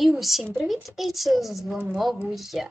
І усім привіт! І це знову я.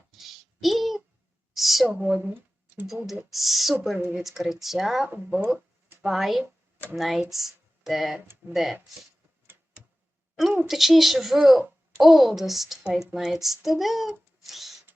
І сьогодні буде супер відкриття в Five Nights at Dead. Ну, точніше, в Oldest Five Nights at Dead.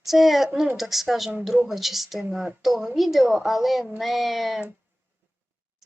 Це, ну, так скажем, друга частина того відео, але не,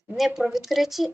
не про відкриття.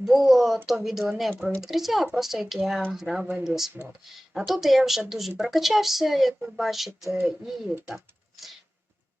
Було то відео не про відкриття, а просто як я грав в Endless Mode. А тут я вже дуже прокачався, як ви бачите, і так.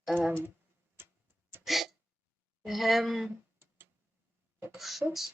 Ем. Ем. Так, що це?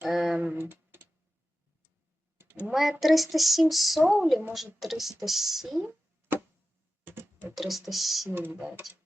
Ем. У мене 307 соулі, може 307? 307 дать.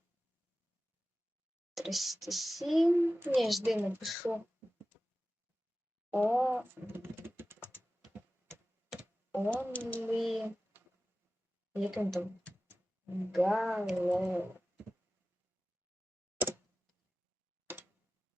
307. Ні, жди, напишу. О. Only. Як він там? Гале.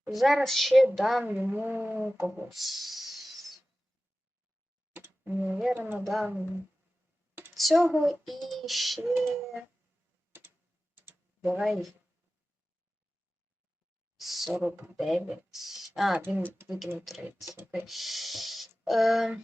Зараз ще дам йому когось. Навірно, дам цього і ще. Давай. 49. А, він викинув 30. Окей. Е,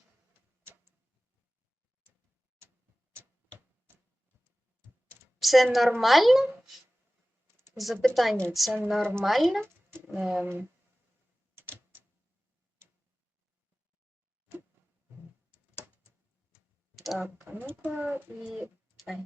це нормально? Запитання, це нормально? Ем, так, а ну-ка і. Ай.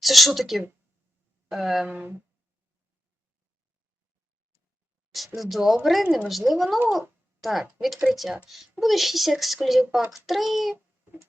Це що таке? Ем... Добре, неважливо. Ну, так, відкриття. Буде 6 ексклюзив пак 3,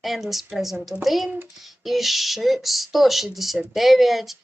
Endless Present 1 і ши- 169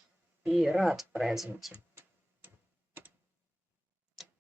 пірат презентів.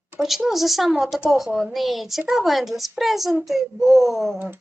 Почну за самого такого не цікавого Endless Present, бо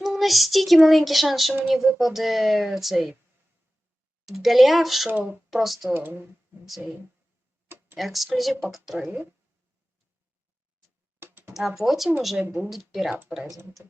ну, настільки маленький шанс, що мені випаде цей Галіаф, що просто цей ексклюзив пак 3. А потім уже будуть пірат презенти.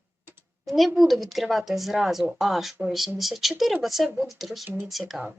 Не буду відкривати зразу аж по 84, бо це буде трохи нецікаво.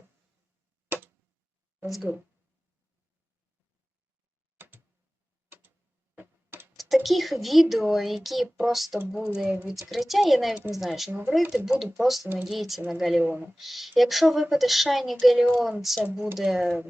Let's go. В таких відео, які просто були відкриття, я навіть не знаю, що говорити, буду просто надіятися на Галіону. Якщо випаде Шайні Галіон, це буде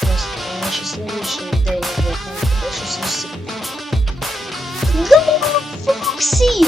просто найщасливіший день, на щось із Галіон Фоксі!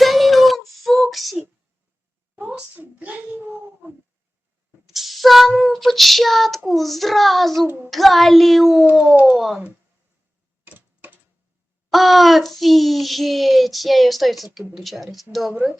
Галіон Фоксі! Просто Галіон! В самому початку зразу Галіон! Офігеть! Я її 100% буду чарити. Добре.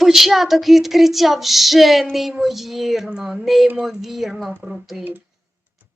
Початок відкриття вже неймовірно, неймовірно крутий.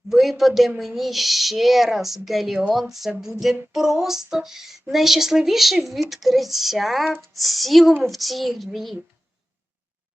Випаде мені ще раз Галіон. Це буде просто найщасливіше відкриття в цілому в цій грі.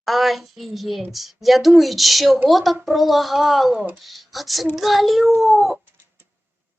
Офігеть. Я думаю, чого так пролагало? А це Галіон!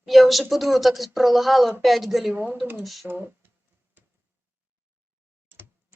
Я вже подумав, так пролагало 5 Галіон, думаю, що.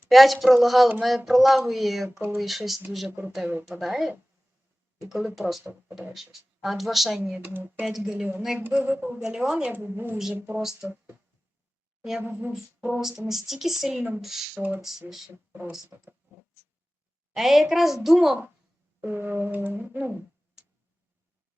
5 пролагало. Мене пролагує, коли щось дуже круте випадає. І коли просто випадає щось. А два шайні, я думаю, 5 галіон. Ну, якби випав галіон, я б був вже просто. Я б був просто настільки сильно в шоці, що просто. А я якраз думав, е, ну,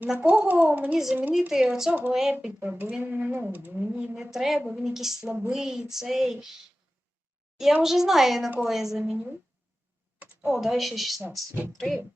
на кого мені замінити оцього епіка, бо він, ну, мені не треба, він якийсь слабий, цей. Я вже знаю, на кого я заміню. О, давай ще 16 відкрию.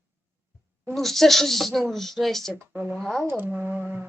Ну, це щось ну, жесть як пролагало, але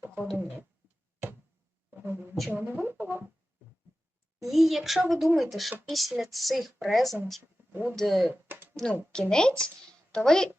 походу ні. Походу нічого не випало. І якщо ви думаєте, що після цих презентів буде ну, кінець, то ви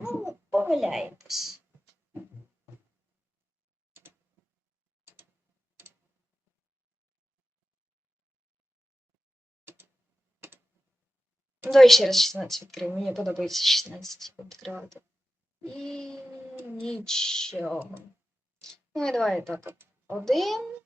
ну, помиляєтесь. Давай ще раз 16 відкриємо. Мені подобається 16 відкривати. І нічого. Ну і давай так. Один.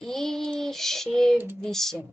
І ще вісім.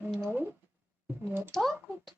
Ну, отак от.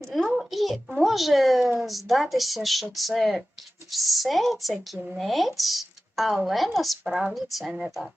Ну і може здатися, що це все, це кінець, але насправді це не так.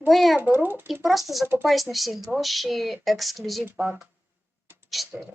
Бо я беру і просто закупаюсь на всі гроші ексклюзив пак 4.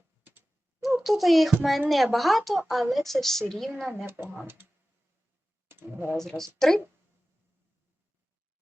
Ну, тут їх в мене небагато, але це все рівно непогано. Зараз зразу три.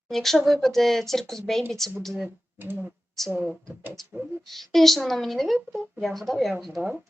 Якщо випаде циркус Бейбі, це буде. Ну, це капець буде. Звісно, воно мені не випаде. Я вгадав, я вгадав.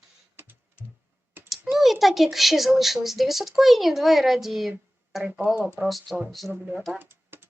Ну і так як ще залишилось 900 коїнів, давай раді приколу просто зроблю отак.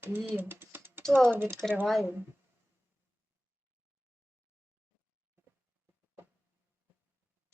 І то відкриваю.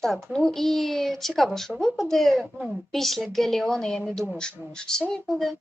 Так, ну і цікаво, що випаде. Ну, після Геліона я не думаю, що мені щось випаде,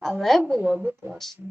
але було би класно.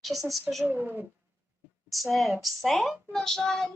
Чесно скажу, це все, на жаль.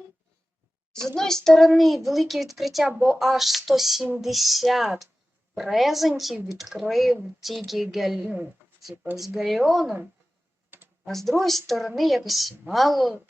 З одної сторони, велике відкриття, бо аж 170 презентів відкрив тільки Галь... ну, типу, з Галіоном. А з другої сторони, якось мало.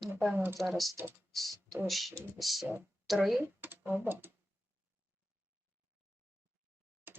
Напевно, зараз так 163. Оба.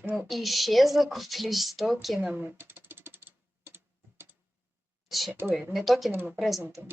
Ну, і ще закуплюсь токенами. Ще, ой, не токенами, а презентами.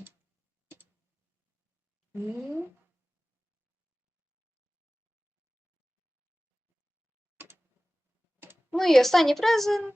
Ну і останній презент.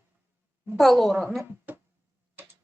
Балора. Ну,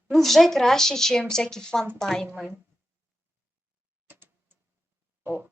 ну вже краще, ніж всякі фантайми. О.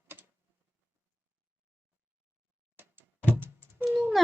Ну,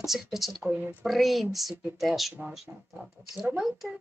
цих 500 коїнів, в принципі, теж можна так зробити.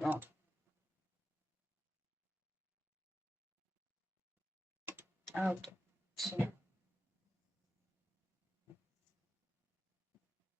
О. А, от. Все.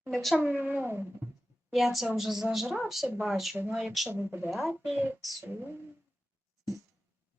Якщо, ну, я це вже зажрався, бачу, ну якщо випаде Apex, ну,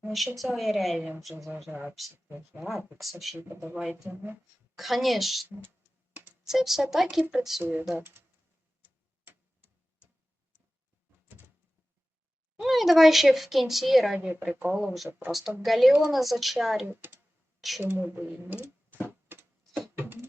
ну що цього я реально вже зажрався. Apex ще подавайте. Ну, звісно. Це все так і працює, так. Ну і давай ще в кінці раді приколу вже просто Галіона зачарю. Чому би і ні?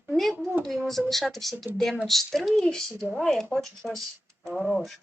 Не буду йому залишати всякі демедж 3 і всі діла, я хочу щось хороше.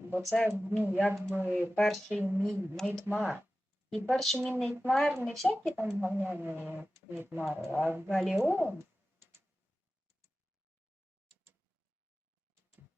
Бо це, ну, якби перший мій Нейтмар. І перший мій Нейтмар не всякі там говняні Нейтмари, а Галіон.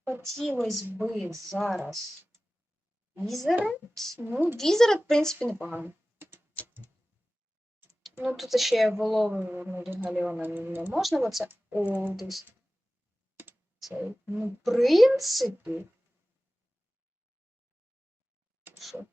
Хотілося би зараз Візерет. Ну, Візерет, в принципі, непогано. Ну, тут ще волову ну, Галіона не можна, бо це Олдис. Це, ну, в принципі. Що?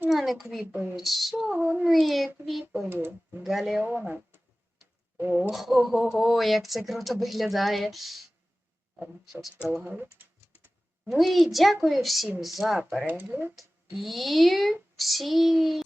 Ну, не квіпають Чого ну і квіпаю Галіона. Ого, як це круто виглядає. Ну і дякую всім за перегляд. І всім.